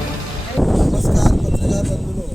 नमस्कार पत्रकार बंधूनो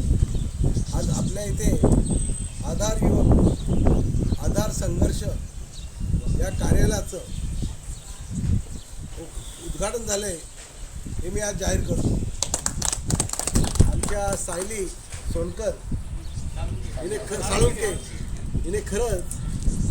आज आपल्या इथे आधार युवक आधार संघर्ष या कार्यालयाचं उद्घाटन झालंय हे मी आज जाहीर करतो. आमच्या सायली सोनकर हिने खर साळुंके हिने खरंच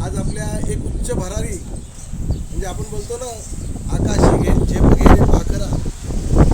आज आपल्या एक उच्च भरारी म्हणजे आपण बोलतो ना आकाशी घे झेप घे पाखरा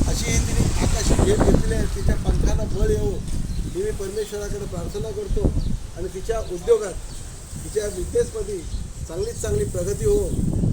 अशी तिने आकाशी झेप घेतलेली आहे तिच्या पंखाला बळ येऊ ही मी परमेश्वराकडे प्रार्थना करतो आणि तिच्या उद्योगात तिच्या बिझनेसमध्ये चांगलीच चांगली प्रगती हो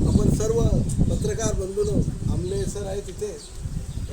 आपण सर्व पत्रकार बंधून आमने सर आहे तिथे.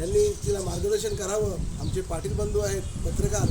यांनी तिला मार्गदर्शन करावं. आमचे पाटील बंधू आहेत पत्रकार.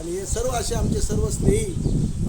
आणि हे सर्व असे आमचे सर्व स्नेही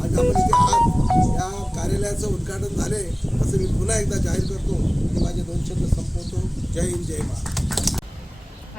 आज आपण इथे आहात. या कार्यालयाचं उद्घाटन झाले असं मी पुन्हा एकदा जाहीर करतो. आणि माझे दोन शब्द संपवतो. जय हिंद जय महा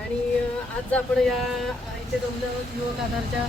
आणि आज आपण या इथे जमलो युवक आधारच्या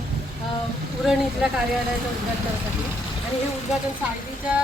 उरण इथल्या कार्यालयाच्या उद्घाटनासाठी आणि हे उद्घाटन सायलीच्या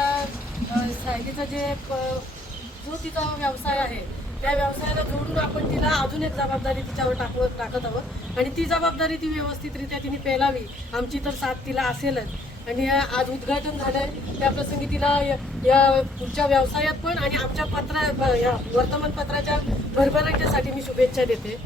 अ, सायलीचं जे जो तिचा व्यवसाय आहे त्या व्यवसायाला जोडून आपण तिला अजून एक जबाबदारी तिच्यावर टाकव टाकत आहोत. आणि ती जबाबदारी ती व्यवस्थितरित्या तिने पेलावी. आमची तर साथ तिला असेलच. आणि आज उद्घाटन झालंय. त्या प्रसंगी तिला या- या पुढच्या व्यवसायात पण आणि आमच्या पत्रा या वर्तमानपत्राच्या भरभराट्यासाठी मी शुभेच्छा देते.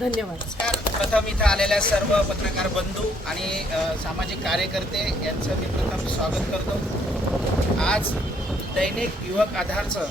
धन्यवाद. नमस्कार. प्रथम इथं आलेल्या सर्व पत्रकार बंधू आणि सामाजिक कार्यकर्ते यांचं मी प्रथम स्वागत करतो. आज दैनिक युवक आधारचं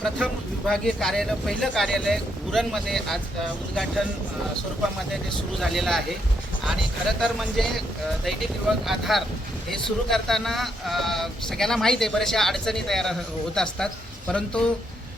प्रथम विभागीय कार्यालय पहिलं कार्यालय उरणमध्ये आज उद्घाटन स्वरूपामध्ये ते सुरू झालेलं आहे. आणि खरं तर म्हणजे दैनिक युवक आधार हे सुरू करताना सगळ्यांना माहीत आहे बऱ्याचशा अडचणी तयार हो-, होत असतात. परंतु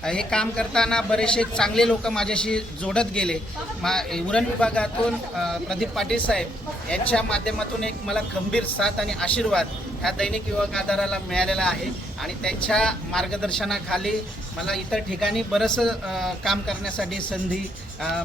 हे काम करताना बरेचसे चांगले लोक माझ्याशी जोडत गेले. मा उरण विभागातून प्रदीप पाटील साहेब यांच्या माध्यमातून एक मला खंबीर साथ आणि आशीर्वाद ह्या दैनिक युवक आधाराला मिळालेला आहे. आणि त्यांच्या मार्गदर्शनाखाली मला इतर ठिकाणी बरंचसं काम करण्यासाठी संधी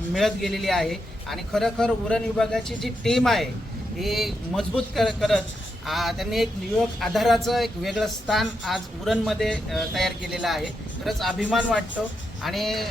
मिळत गेलेली आहे. आणि खरोखर उरण विभागाची जी टीम आहे ही मजबूत कर करत त्यांनी एक युवक आधाराचं एक वेगळं स्थान आज उरणमध्ये तयार केलेलं आहे. खरंच अभिमान वाटतो. आणि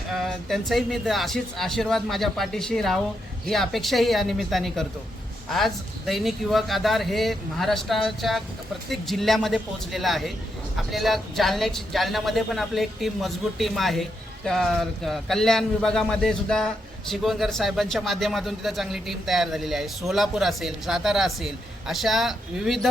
त्यांचाही मी द- अशीच आशीर्वाद माझ्या पाठीशी राहो ही अपेक्षाही या निमित्ताने करतो. आज दैनिक युवक आधार हे महाराष्ट्राच्या प्रत्येक जिल्ह्यामध्ये पोहोचलेलं आहे. आपल्याला जालन्याची जालन्यामध्ये पण आपली एक टीम मजबूत टीम आहे. क- कल्याण विभागामध्ये सुद्धा शिगवणकर साहेबांच्या माध्यमातून तिथं चांगली टीम तयार झालेली आहे. सोलापूर असेल सातारा असेल अशा विविध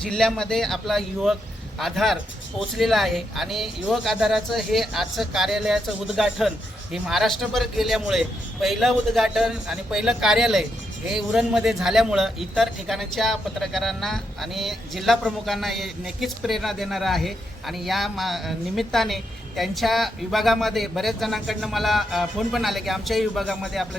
जिल्ह्यामध्ये आपला युवक आधार पोचलेला आहे. आणि युवक आधाराचं हे आजचं कार्यालयाचं उद्घाटन हे महाराष्ट्रभर गेल्यामुळे पहिलं उद्घाटन आणि पहिलं कार्यालय हे उरणमध्ये झाल्यामुळं इतर ठिकाणच्या पत्रकारांना आणि जिल्हा प्रमुखांना हे नक्कीच प्रेरणा देणारं आहे. आणि या मा निमित्ताने त्यांच्या विभागामध्ये बऱ्याच जणांकडनं मला फोन पण आले की आमच्याही विभागामध्ये आपलं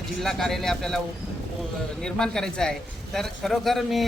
जिल्हा कार्यालय आपल्याला उ- निर्माण करायचं आहे. तर खरोखर मी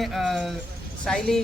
सायली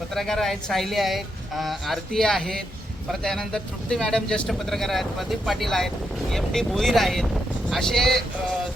पत्रकार आहेत सायली आहेत आरती आहेत. परत त्यानंतर तृप्ती मॅडम ज्येष्ठ पत्रकार आहेत प्रदीप पाटील आहेत एम डी भोईर आहेत. असे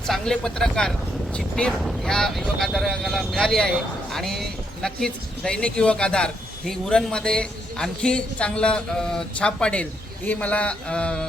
चांगले पत्रकार ची टीम ह्या युवक आधाराला मिळाली आहे. आणि नक्कीच दैनिक युवक आधार ही उरणमध्ये आणखी चांगलं छाप पाडेल ही मला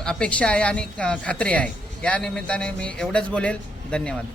अपेक्षा आहे आणि खात्री आहे. या निमित्ताने मी एवढंच बोलेल. धन्यवाद.